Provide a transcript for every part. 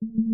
Inizia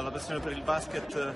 la passione per il basket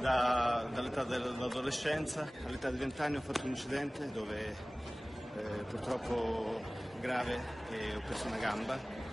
da- dall'età dell'adolescenza. All'età di 20 anni ho fatto un incidente dove eh, purtroppo grave e ho perso una gamba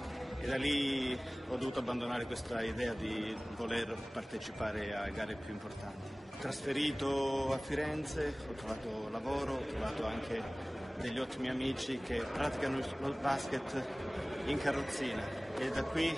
e da lì ho dovuto abbandonare questa idea di voler partecipare a gare più importanti. Trasferito a Firenze, ho trovato lavoro, ho trovato anche degli ottimi amici che praticano il basket in carrozzina e da qui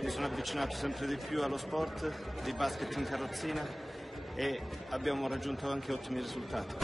mi sono avvicinato sempre di più allo sport di basket in carrozzina e abbiamo raggiunto anche ottimi risultati.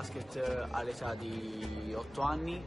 Basket eh, all'età di 8 anni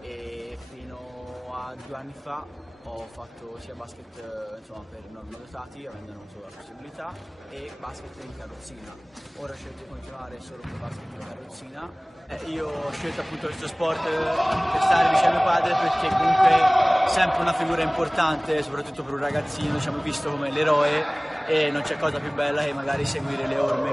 e fino a due anni fa ho fatto sia basket eh, insomma, per normodotati, avendo avuto la possibilità, e basket in carrozzina. Ora ho scelto di continuare solo con basket in carrozzina. Eh, io ho scelto appunto questo sport eh, per stare vicino a mio padre perché comunque è sempre una figura importante, soprattutto per un ragazzino, diciamo, visto come l'eroe e non c'è cosa più bella che magari seguire le orme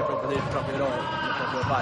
proprio del proprio eroe, ed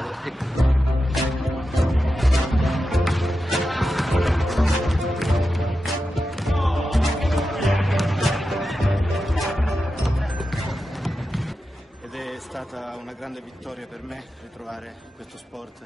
è stata una grande vittoria per me ritrovare questo sport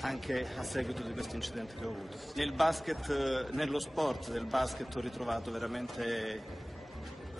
anche a seguito di questo incidente che ho avuto. Nel basket, eh, nello sport del basket ho ritrovato veramente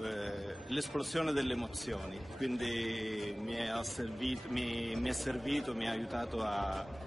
eh, l'esplosione delle emozioni, quindi mi è servito, mi, mi è, servito, mi ha aiutato a-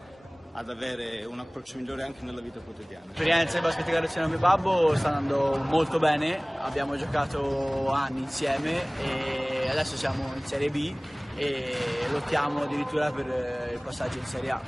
ad avere un approccio migliore anche nella vita quotidiana. L'esperienza di basket con mio babbo sta andando molto bene, abbiamo giocato anni insieme e adesso siamo in Serie B e lottiamo addirittura per il passaggio in Serie A.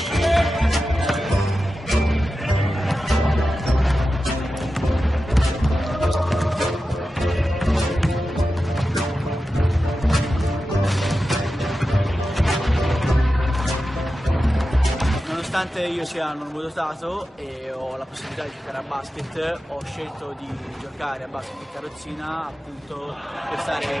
Nonostante io sia normodotato e ho la possibilità di giocare a basket, ho scelto di giocare a basket in carrozzina appunto per stare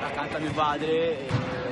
accanto a mio padre e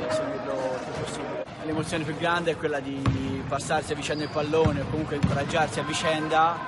seguirlo più possibile. L'emozione più grande è quella di passarsi a vicenda il pallone o comunque incoraggiarsi a vicenda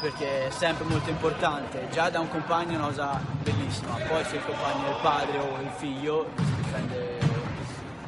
perché è sempre molto importante. Già da un compagno è una cosa bellissima, poi se il compagno è il padre o il figlio si difende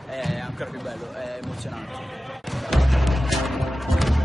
è ancora più bello, è emozionante. Thank you.